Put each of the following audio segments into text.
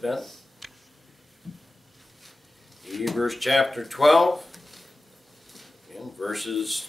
Beth. Hebrews chapter 12, in verses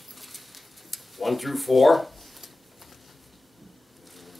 1 through 4.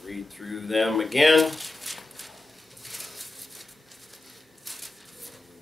We'll read through them again.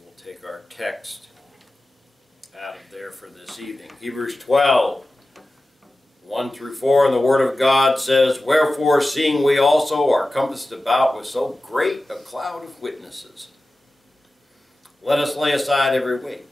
We'll take our text out of there for this evening. Hebrews 12, 1 through 4, and the Word of God says, Wherefore, seeing we also are compassed about with so great a cloud of witnesses, let us lay aside every weight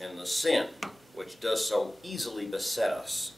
and the sin which does so easily beset us,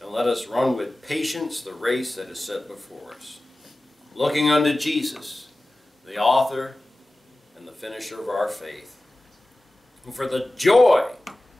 and let us run with patience the race that is set before us, looking unto Jesus, the author and the finisher of our faith, who for the joy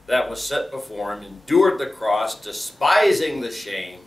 that was set before him endured the cross, despising the shame,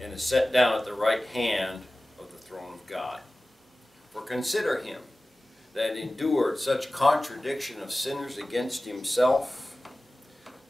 and is set down at the right hand of the throne of God. For consider him that endured such contradiction of sinners against himself,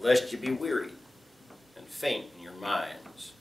lest ye be weary and faint in your minds.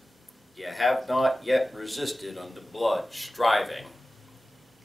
Ye have not yet resisted unto blood, striving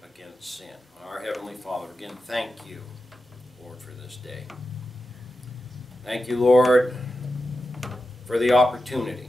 against sin. Our Heavenly Father, again, thank you, Lord, for this day. Thank you, Lord, for the opportunity.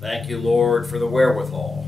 Thank you, Lord, for the wherewithal.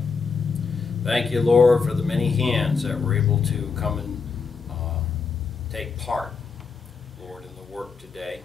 Thank you, Lord, for the many hands that were able to come and uh, take part, Lord, in the work today.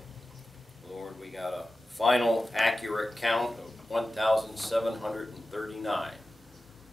Lord, we got a final accurate count of 1,739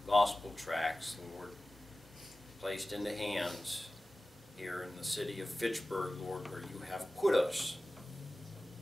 gospel tracts, Lord, placed into hands here in the city of Fitchburg, Lord, where you have put us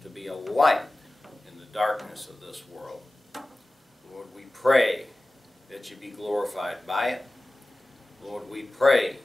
to be a light in the darkness of this world. Lord, we pray that you be glorified by it. Lord, we pray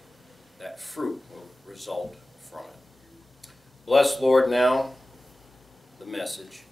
that fruit will result from it. Bless, Lord, now the message.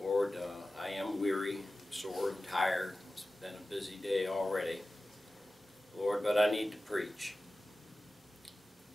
Lord, uh, I am weary, sore, and tired. It's been a busy day already. Lord, but I need to preach.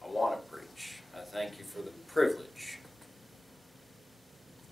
I want to preach. I thank you for the privilege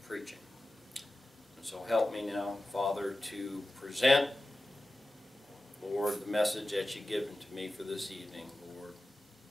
preaching. And so help me now, Father, to present, Lord, the message that you've given to me for this evening, Lord,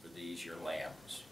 for these your lambs.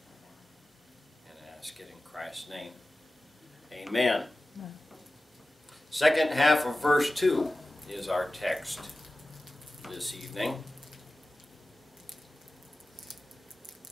And I ask it in Christ's name. Amen. Second half of verse 2 is our text this evening.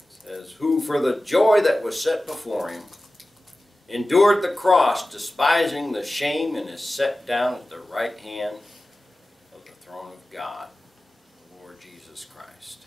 It says, Who for the joy that was set before him endured the cross, despising the shame, and is set down at the right hand of the throne of God, the Lord Jesus Christ.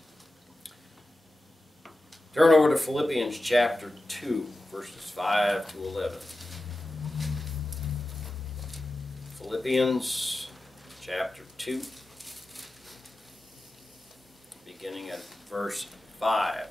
Turn over to Philippians chapter 2, verses 5 to 11. Philippians chapter 2, beginning at verse 5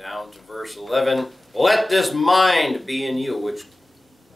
down to verse 11. Let this mind be in you, which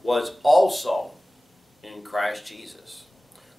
was also in Christ Jesus,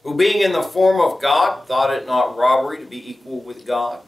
who being in the form of God, thought it not robbery to be equal with God,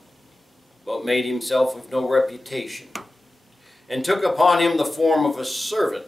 but made himself of no reputation, and took upon him the form of a servant,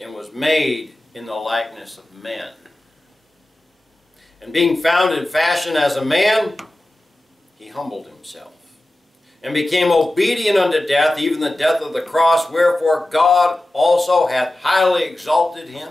and was made in the likeness of men. And being found in fashion as a man, he humbled himself and became obedient unto death, even the death of the cross. Wherefore God also hath highly exalted him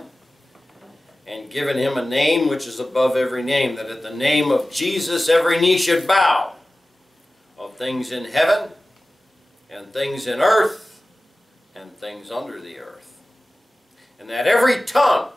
and given him a name which is above every name, that at the name of Jesus every knee should bow, of things in heaven, and things in earth, and things under the earth. And that every tongue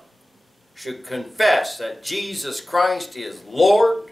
should confess that Jesus Christ is Lord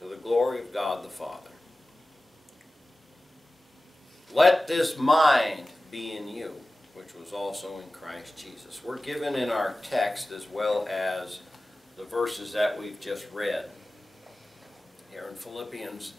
to the glory of God the Father. Let this mind be in you, which was also in Christ Jesus. We're given in our text as well as the verses that we've just read here in Philippians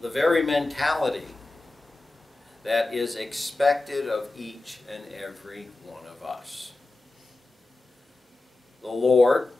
the very mentality that is expected of each and every one of us. The Lord,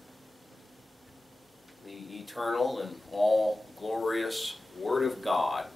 the eternal and all glorious Word of God,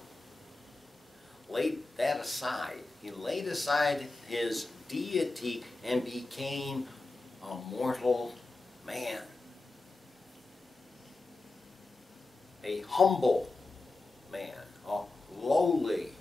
that aside. He laid aside his deity and became a mortal man. A humble man, a lowly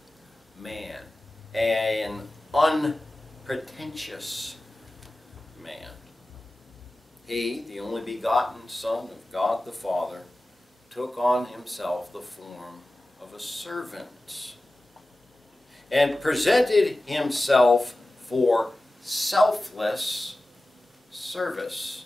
man, an unpretentious man. He, the only begotten Son of God the Father, took on himself the form of a servant and presented himself for selfless service.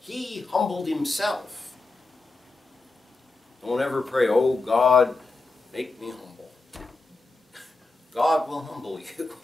He humbled himself. Don't ever pray, oh God, make me humble. God will humble you.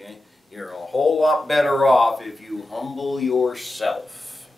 okay? You're a whole lot better off if you humble yourself.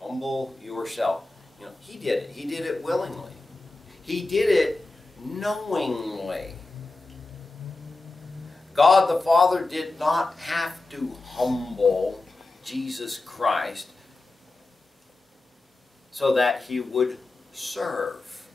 Humble yourself. You know, he did it. He did it willingly. He did it knowingly. God the Father did not have to humble Jesus Christ so that he would serve.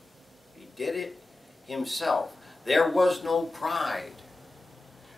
He did it himself. There was no pride.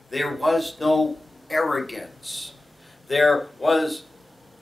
There was no arrogance. There was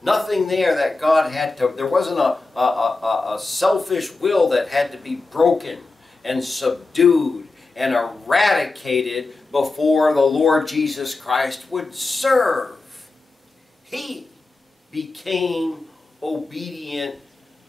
nothing there that God had to, there wasn't a, a, a, a selfish will that had to be broken and subdued and eradicated before the Lord Jesus Christ would serve. He became obedient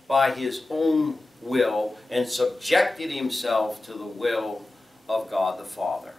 by his own will and subjected himself to the will of God the Father.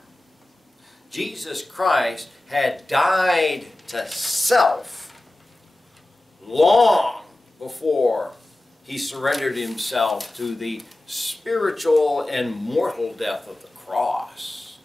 Jesus Christ had died to self long he surrendered himself to the spiritual and mortal death of the cross.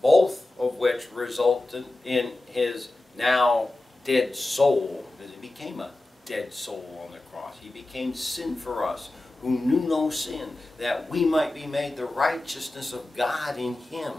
Both of which resulted in his now dead soul, because he became a dead soul on the cross. He became sin for us, who knew no sin, that we might be made the righteousness of God in him.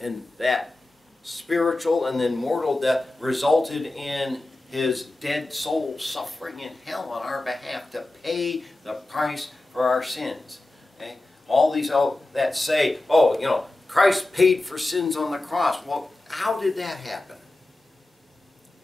And that spiritual and then mortal death resulted in his dead soul suffering in hell on our behalf to pay the price for our sins. Okay? All these all that say, oh, you know, Christ paid for sins on the cross. Well, how did that happen?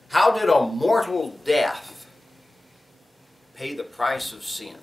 How did a mortal death pay the price of sin?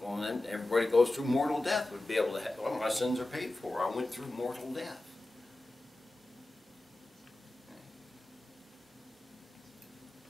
Well, then everybody goes through mortal death would be able to have, well, my sins are paid for. I went through mortal death.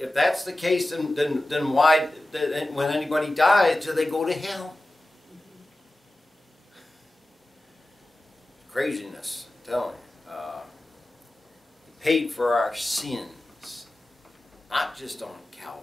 If that's the case, then, then, then why, then when anybody dies, do they go to hell? Craziness, I'm telling you. Uh, he paid for our sins, not just on Calvary,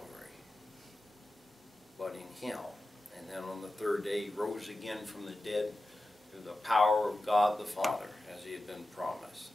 but in hell. And then on the third day, he rose again from the dead through the power of God the Father, as he had been promised.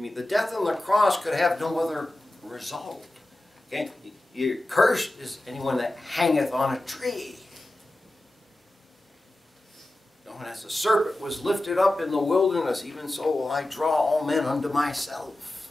I mean, the death on the cross could have no other result. Okay? You're cursed is anyone that hangeth on a tree. And as the serpent was lifted up in the wilderness, even so will I draw all men unto myself.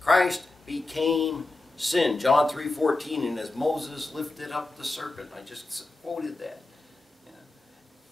Christ became sin. John 3.14, and as Moses lifted up the serpent, I just quoted that.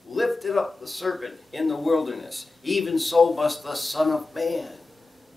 Lifted up the serpent in the wilderness, even so must the Son of Man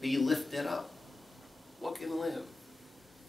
be lifted up. Look and live.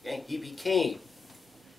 Okay? He became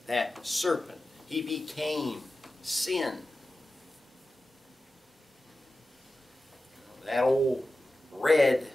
that serpent. He became sin. That old red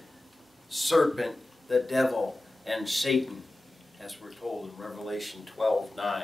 serpent, the devil, and Satan, as we're told in Revelation 12 9.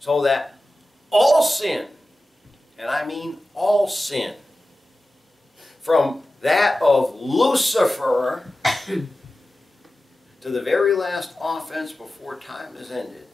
So that all sin, and I mean all sin, from that of Lucifer to the very last offense before time is ended,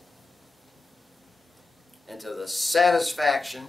and to the satisfaction,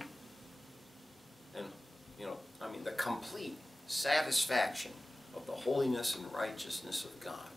and, you know, I mean, the complete satisfaction of the holiness and righteousness of God.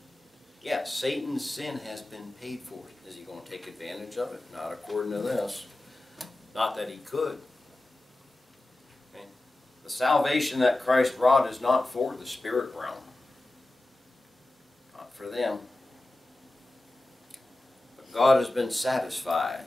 Yes, Satan's sin has been paid for. Is he going to take advantage of it? Not according to this. Not that he could. The salvation that Christ wrought is not for the spirit realm not for them. But God has been satisfied.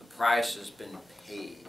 The price has been paid.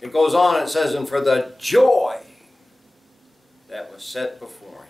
It goes on and says, and for the joy that was set before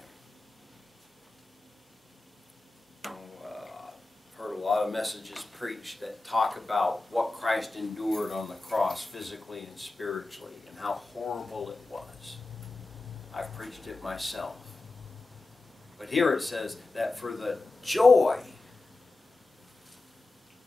him. Oh, uh, I've heard a lot of messages preached that talk about what Christ endured on the cross physically and spiritually and how horrible it was. I've preached it myself. But here it says that for the joy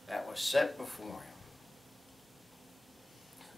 that was set before him,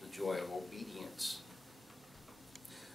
the joy of obedience,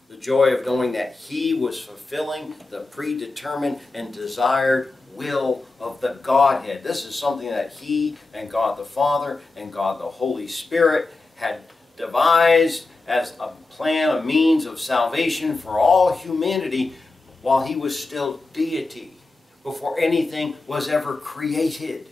the joy of knowing that he was fulfilling the predetermined and desired will of the Godhead. This is something that he and God the Father and God the Holy Spirit had devised as a plan, a means of salvation for all humanity while he was still deity, before anything was ever created.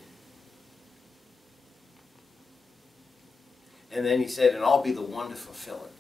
And then he said, and I'll be the one to fulfill it.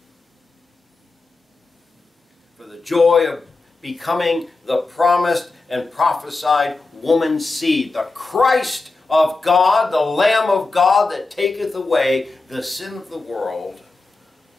For the joy of becoming the promised and prophesied woman's seed, the Christ of God, the Lamb of God that taketh away the sin of the world,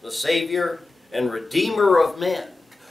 the Savior and Redeemer of men,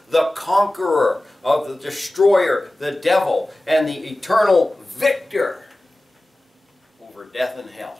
the conqueror of the destroyer, the devil, and the eternal victor over death and hell.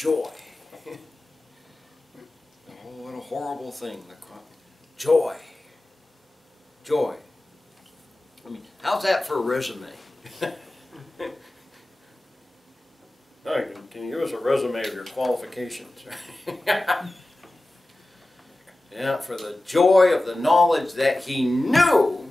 Joy. What a horrible thing. Joy. Joy. I mean, how's that for a resume? No, can, can you give us a resume of your qualifications? yeah, for the joy of the knowledge that he knew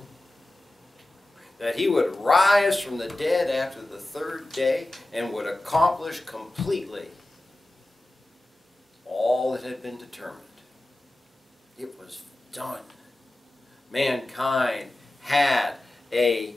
that he would rise from the dead after the third day and would accomplish completely all that had been determined. It was done. Mankind had a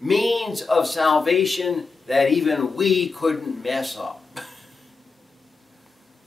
means of salvation that even we couldn't mess up. That's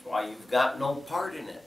why you've got no part in it.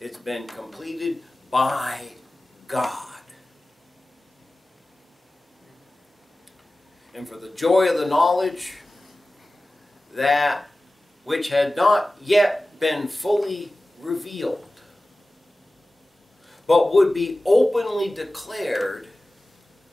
It's been completed by God. And for the joy of the knowledge that which had not yet been fully revealed, but would be openly declared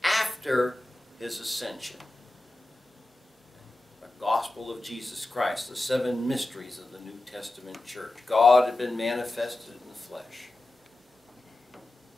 after his ascension. The gospel of Jesus Christ, the seven mysteries of the New Testament church. God had been manifested in the flesh.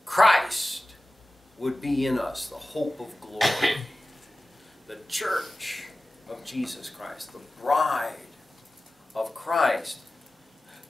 Christ would be in us, the hope of glory. the church of Jesus Christ, the bride of Christ,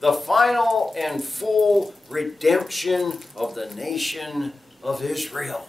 the final and full redemption of the nation of Israel.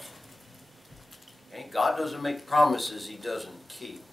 Okay? God doesn't make promises he doesn't keep.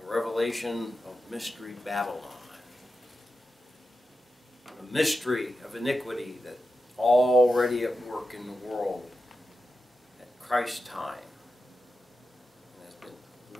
The revelation of Mystery Babylon. The mystery of iniquity that already at work in the world at Christ's time and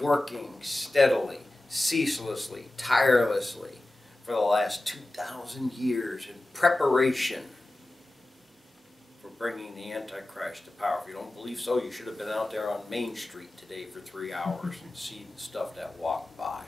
working steadily, ceaselessly, tirelessly for the last 2,000 years in preparation for bringing the Antichrist to power. If you don't believe so, you should have been out there on Main Street today for three hours and seen the stuff that walked by.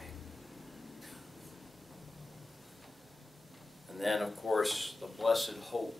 And then, of course, the blessed hope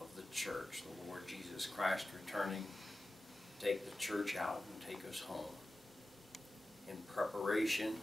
of the church, the Lord Jesus Christ returning take the church out and take us home in preparation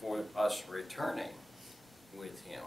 for us returning with Him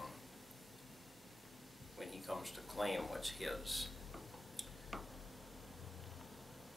when he comes to claim what's his.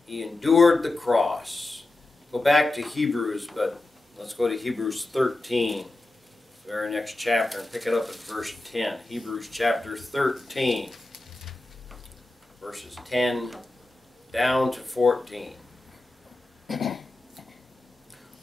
He endured the cross. Go back to Hebrews, but let's go to Hebrews 13, the very next chapter, and pick it up at verse 10. Hebrews chapter 13, verses 10 down to 14.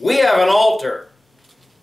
We have an altar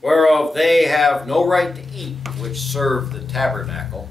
whereof they have no right to eat, which serve the tabernacle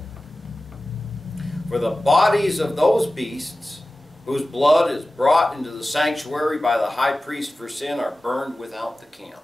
for the bodies of those beasts, whose blood is brought into the sanctuary by the high priest for sin, are burned without the camp.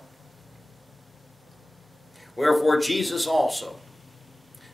Wherefore Jesus also,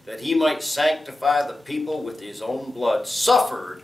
that he might sanctify the people with his own blood, suffered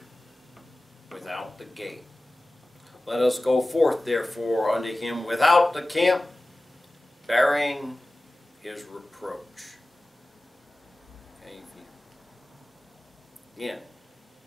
without the gate. Let us go forth, therefore, unto him without the camp, bearing his reproach. Okay, again,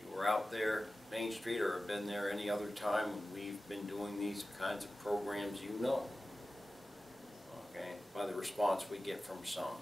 you were out there Main Street or have been there any other time when we've been doing these kinds of programs, you know. Okay, by the response we get from some,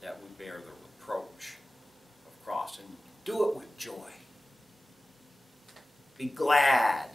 that we bear the reproach of cross and do it with joy. Be glad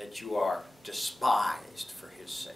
that you are despised for his sake.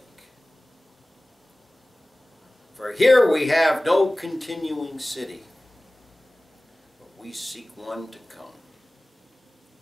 For here we have no continuing city, but we seek one to come.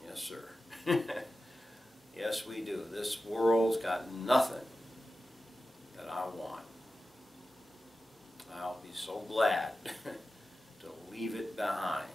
Yes, sir. yes, we do. This world's got nothing that I want. I'll be so glad to leave it behind.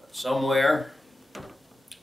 But somewhere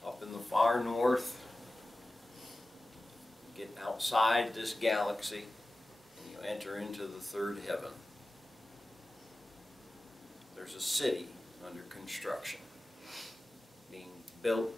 up in the far north, get outside this galaxy, and you enter into the third heaven. There's a city under construction being built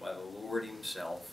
by the Lord Himself.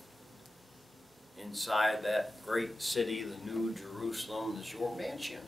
Inside that great city, the New Jerusalem, is your mansion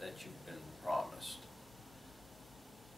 that you've been promised.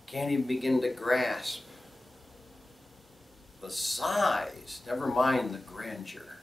Can't even begin to grasp the size, never mind the grandeur.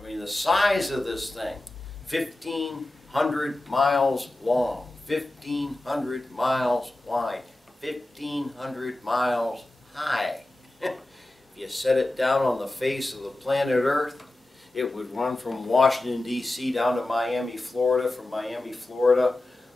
I mean, the size of this thing 1,500 miles long, 1,500 miles wide, 1,500 miles high. if you set it down on the face of the planet Earth, it would run from Washington, D.C. down to Miami, Florida, from Miami, Florida,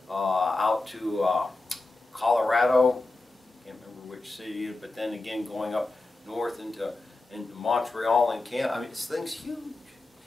uh, out to uh, Colorado. Can't remember which city, but then again going up north into, into Montreal and Canada. I mean, this thing's huge.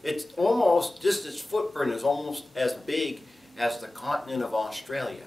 It's almost, just its footprint is almost as big as the continent of Australia.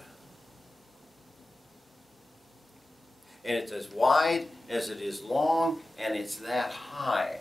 And it's as wide as it is long, and it's that high.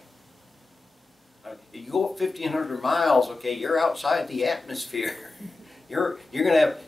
I mean, You go up 1,500 miles, okay, you're outside the atmosphere. You're, you're going to have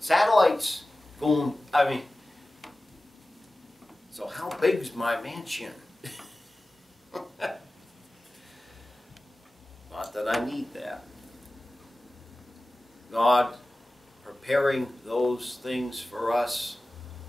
satellites going, I mean, so how big's my mansion? That I need that. God preparing those things for us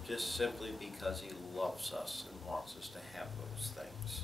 just simply because He loves us and wants us to have those things.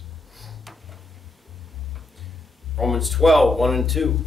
Romans 12, 1 and 2.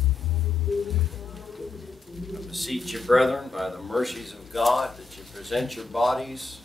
I beseech you, brethren, by the mercies of God, that you present your bodies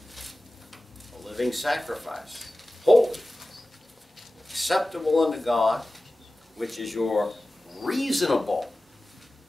a living sacrifice, holy, acceptable unto God, which is your reasonable,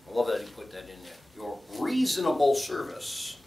I love that he put that in there, your reasonable service.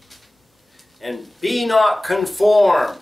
And be not conformed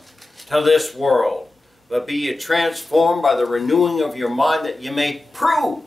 to this world, but be ye transformed by the renewing of your mind, that you may prove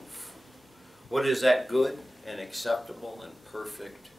what is that good and acceptable and perfect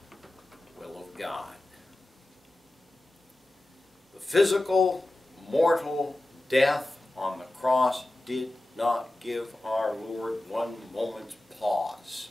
will of God. The physical, mortal death on the cross did not give our Lord one moment's pause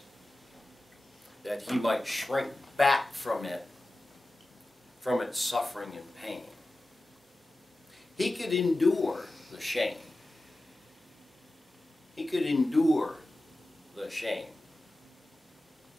that he might shrink back from it, from its suffering and pain. He could endure the shame. He could endure the shame.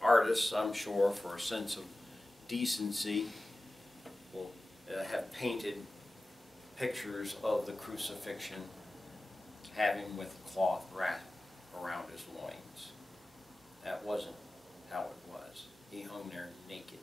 Artists, I'm sure, for a sense of decency, will uh, have painted pictures of the crucifixion having with cloth wrapped around his loins. That wasn't how it was. He hung there naked,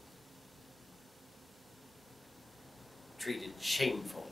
treated shamefully.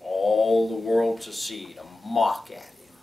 All the world to see, to mock at him.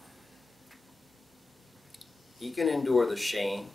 He can endure the shame.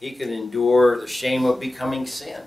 He can endure the shame of becoming sin,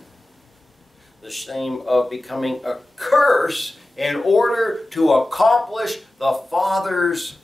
the shame of becoming a curse in order to accomplish the Father's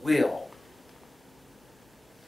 will.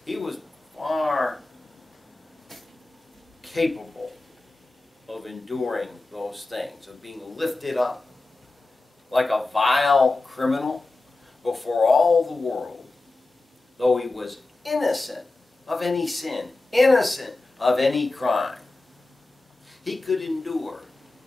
He was far capable of enduring those things, of being lifted up like a vile criminal before all the world, though he was innocent of any sin, innocent of any crime. He could endure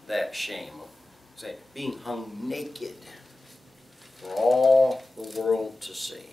that shame of say, being hung naked for all the world to see.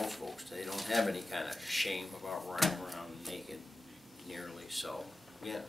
Most folks, they don't have any kind of shame about running around naked, nearly so. Yeah,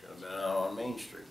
Should have been out on Main Street.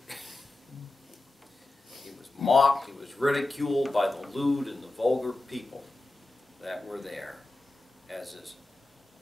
He was mocked, he was ridiculed by the lewd and the vulgar people that were there as his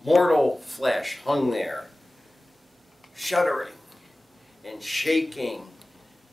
mortal flesh hung there, shuddering and shaking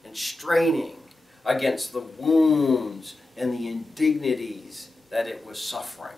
and straining against the wounds and the indignities that it was suffering.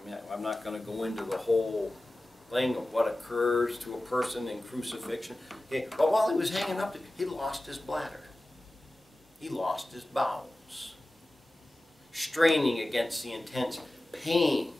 I mean, I'm not going to go into the whole thing of what occurs to a person in crucifixion. Okay, but while he was hanging up, he lost his bladder. He lost his bowels, straining against the intense pain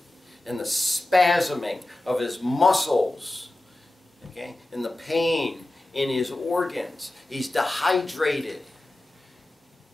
and the spasming of his muscles, okay, and the pain in his organs. He's dehydrated.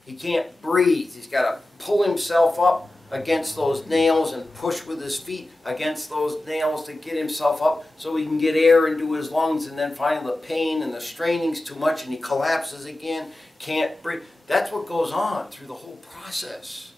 He can't breathe. He's got to pull himself up against those nails and push with his feet against those nails to get himself up so he can get air into his lungs and then finally the pain and the straining's too much and he collapses again, can't breathe. That's what goes on through the whole process.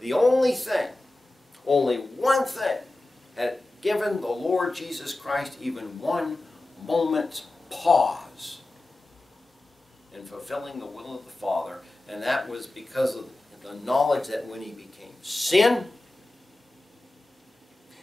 The only thing, only one thing had given the Lord Jesus Christ even one moment's pause in fulfilling the will of the Father, and that was because of the knowledge that when he became sin,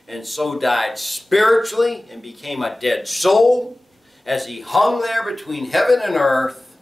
and so died spiritually and became a dead soul, as he hung there between heaven and earth,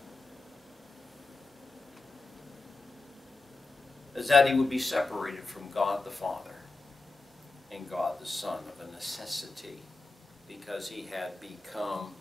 is that he would be separated from God the Father and God the Son of a necessity because he had become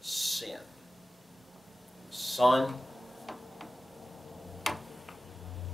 sin. Son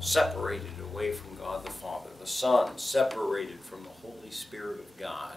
separated away from God the Father. The Son separated from the Holy Spirit of God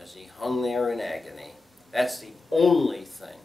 as he hung there in agony. That's the only thing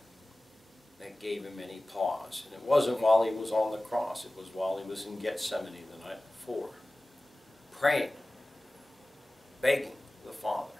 that gave him any pause. And it wasn't while he was on the cross. It was while he was in Gethsemane the night before, praying, begging the Father.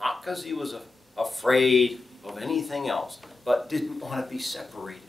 Not because he was afraid of anything else, but didn't want to be separated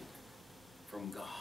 from God.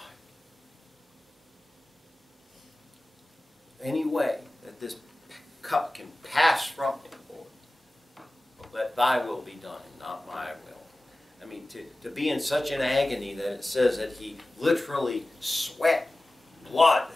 Any way that this cup can pass from him, Lord, let thy will be done not my will. I mean, to, to be in such an agony that it says that he literally sweat blood.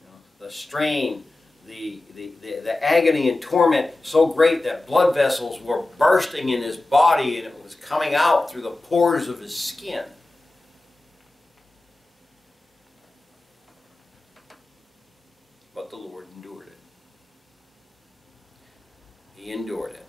You know, the strain, the, the, the, the agony and torment so great that blood vessels were bursting in his body and it was coming out through the pores of his skin. But the Lord endured it. He endured it.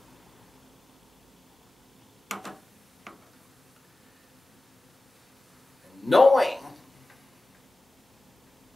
knowing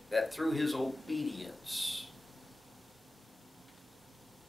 that through his obedience,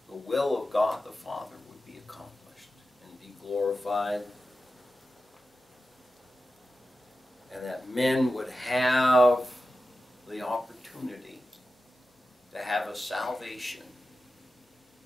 the will of God the Father would be accomplished and be glorified, and that men would have the opportunity to have a salvation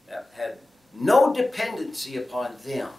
that had no dependency upon them,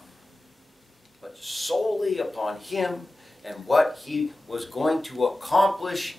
but solely upon Him and what he was going to accomplish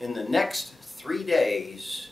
in the next three days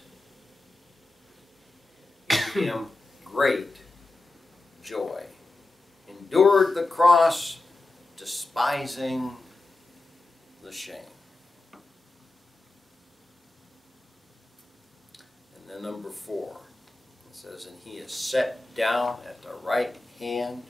gave him great joy. Endured the cross, despising the shame. And number four, it says, And he is set down at the right hand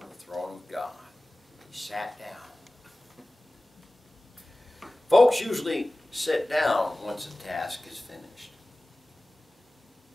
of the throne of God. He sat down. Folks usually sit down once a task is finished.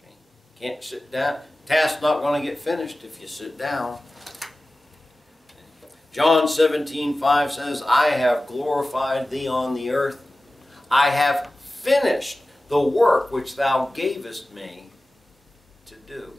Okay? Can't sit down. Task's not going to get finished if you sit down. John 17, 5 says, I have glorified thee on the earth. I have finished the work which thou gavest me to do.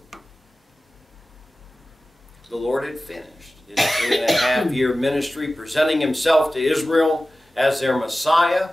The Lord had finished his three and a half year ministry, presenting himself to Israel as their Messiah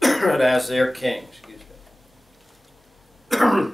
and as their King. Excuse me.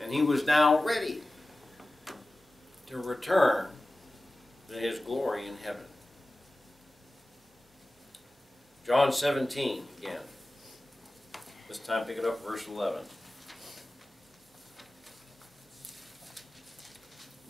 and he was now ready to return to his glory in heaven. John 17 again. This time pick it up verse 11.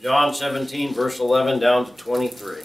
John 17 verse 11 down to 23.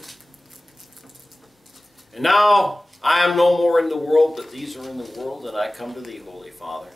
And now I am no more in the world, but these are in the world, and I come to thee, Holy Father.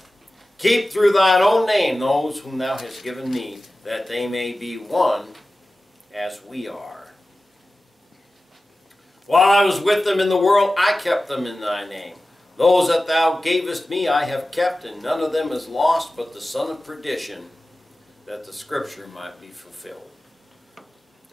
Keep through thine own name those whom thou hast given me, that they may be one as we are. While I was with them in the world, I kept them in thy name. Those that thou gavest me I have kept, and none of them is lost but the son of perdition, that the scripture might be fulfilled.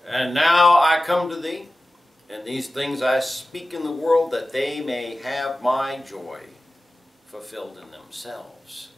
And now I come to thee, and these things I speak in the world, that they may have my joy fulfilled in themselves.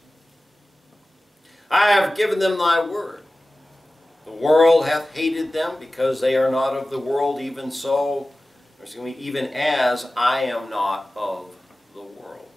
I have given them thy word. The world hath hated them because they are not of the world, even so, me, even as I am not of the world.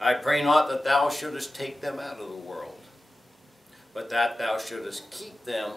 I pray not that thou shouldest take them out of the world, but that thou shouldest keep them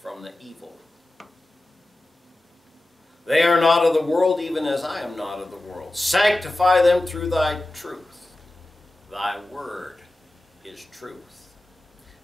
from the evil. They are not of the world, even as I am not of the world. Sanctify them through thy truth. Thy word is truth.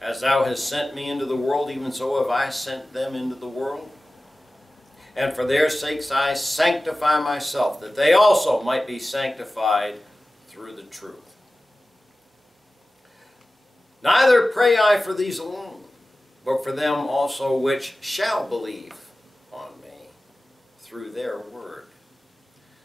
As thou hast sent me into the world, even so have I sent them into the world. And for their sakes I sanctify myself, that they also might be sanctified through the truth. Neither pray I for these alone, but for them also which shall believe on me through their word.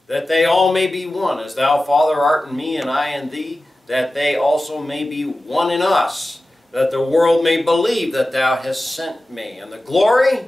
That they all may be one, as thou, Father, art in me, and I in thee, that they also may be one in us, that the world may believe that thou hast sent me. And the glory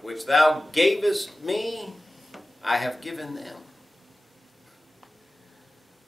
which thou gavest me, I have given them,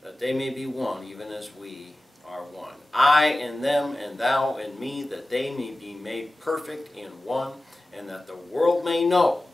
that they may be one, even as we are one. I in them, and thou in me, that they may be made perfect in one, and that the world may know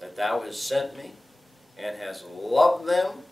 that thou hast sent me, and hast loved them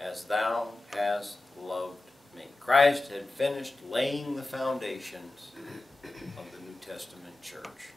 as thou hast loved me. Christ had finished laying the foundations of the New Testament church.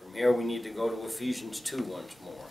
From here we need to go to Ephesians 2 once more.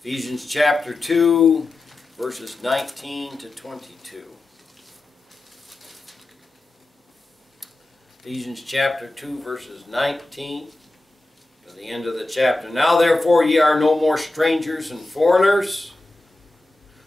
Ephesians chapter 2, verses 19 to 22. Ephesians chapter 2, verses 19 to the end of the chapter. Now therefore ye are no more strangers and foreigners,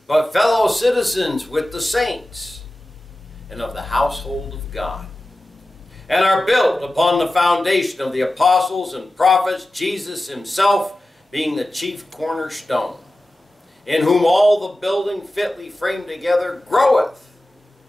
but fellow citizens with the saints and of the household of God, and are built upon the foundation of the apostles and prophets, Jesus himself being the chief cornerstone, in whom all the building fitly framed together groweth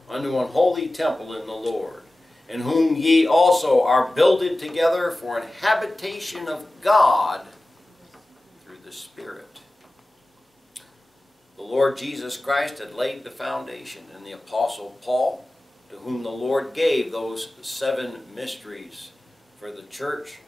unto an holy temple in the Lord, in whom ye also are builded together for an habitation of God through the Spirit. The Lord Jesus Christ had laid the foundation, and the Apostle Paul, to whom the Lord gave those seven mysteries for the church,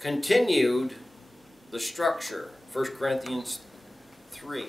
continued the structure. 1 Corinthians 3.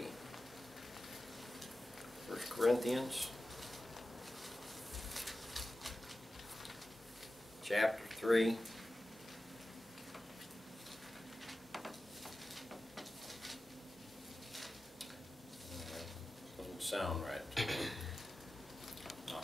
1 Corinthians chapter 3. Doesn't sound right. Oh.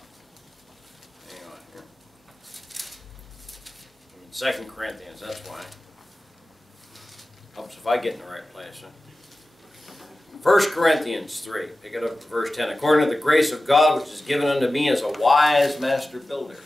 In Second Corinthians, that's why. Helps if I get in the right place, huh? 1 Corinthians 3, pick it up to verse 10. According to the grace of God which is given unto me as a wise master builder.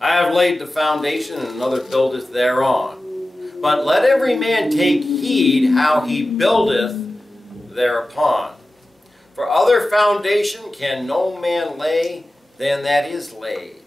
I have laid the foundation, and another buildeth thereon. But let every man take heed how he buildeth thereupon. For other foundation can no man lay than that is laid,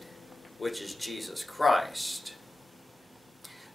which is Jesus Christ.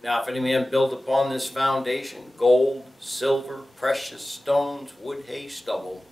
Now if any man build upon this foundation gold, silver, precious stones, wood, hay, stubble,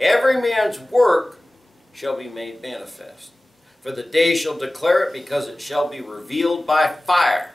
every man's work shall be made manifest. For the day shall declare it, because it shall be revealed by fire.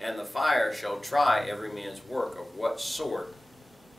And the fire shall try every man's work of what sort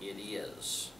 it is.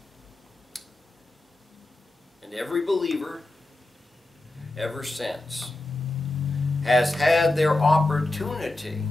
And every believer, ever since, has had their opportunity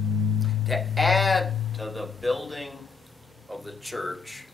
to add to the building of the church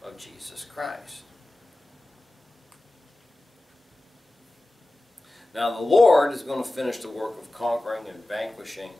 of Jesus Christ. Now, the Lord is going to finish the work of conquering and vanquishing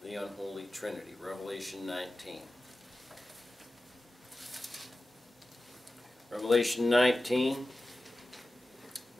the unholy Trinity. Revelation 19. Revelation 19,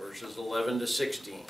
verses 11 to 16.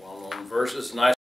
Well known verses. And I